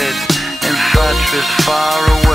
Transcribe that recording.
and such is far away.